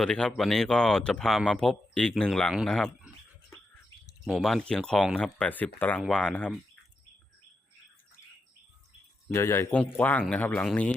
วัสดีครับ วันนี้ก็จะพามาพบอีกหนึ่งหลังนะครับ หมู่บ้านเคียงคลองนะครับแปดสิบตารางวานะครับ ใหญ่ๆกว้างๆนะครับ หลังนี้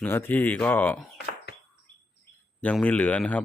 เนื้อที่ก็ยังมีเหลือนะครับ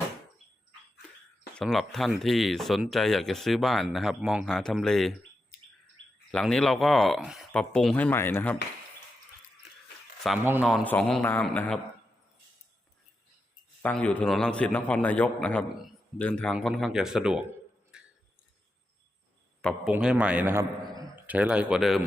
สำหรับท่านที่สนใจอยากจะซื้อบ้านนะครับ มองหาทำเล หลังนี้เราก็ปรับปรุงให้ใหม่นะครับสามห้องนอนสองห้องน้ำนะครับ ตั้งอยู่ถนนรังสิตนครนายกนะครับ เดินทางค่อนข้างจะสะดวก ปรับปรุงให้ใหม่นะครับ ใช้ไรกว่าเดิม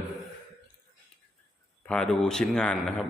พาดูชิ้นงานนะครับ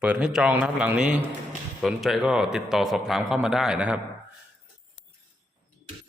เปิดให้จองนะครับหลังนี้ สนใจก็ติดต่อสอบถามเข้ามาได้นะครับ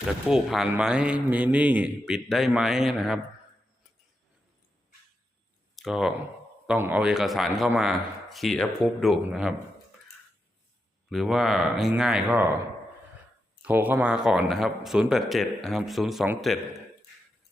จะกู้ผ่านไหมมีหนี้ปิดได้ไหมนะครับ ก็ต้องเอาเอกสารเข้ามาคีย์แอปพูฟดูนะครับ หรือว่าง่ายๆก็โทรเข้ามาก่อนนะครับ 087 นะครับ 027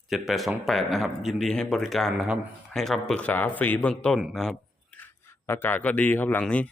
7828 นะครับ ยินดีให้บริการนะครับ ให้คำปรึกษาฟรีเบื้องต้นนะครับ อากาศก็ดีครับหลังนี้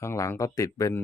ข้างหลังก็ติดเป็น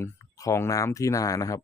คลองน้ำที่นานะครับ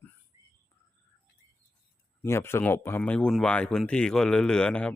เงียบสงบครับไม่วุ่นวายพื้นที่ก็เหลือๆนะครับ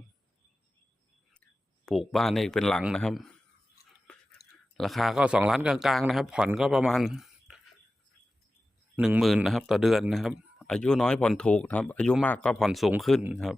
ปลูกบ้านให้อีกเป็นหลังนะครับ ราคาก็สองล้านกลางๆนะครับ ผ่อนก็ประมาณ หนึ่งหมื่นนะครับ ต่อเดือนนะครับ อายุน้อยผ่อนถูกนะครับ อายุมากก็ผ่อนสูงขึ้นครับ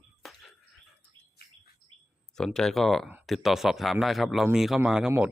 สนใจก็ติดต่อสอบถามได้ครับ เรามีเข้ามาทั้งหมด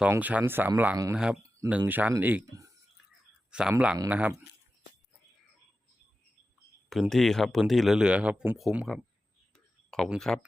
สองชั้นสามหลังนะครับหนึ่งชั้นอีกสามหลังนะครับ พื้นที่ครับพื้นที่เหลือๆครับ คุ้มๆครับ ขอบคุณครับ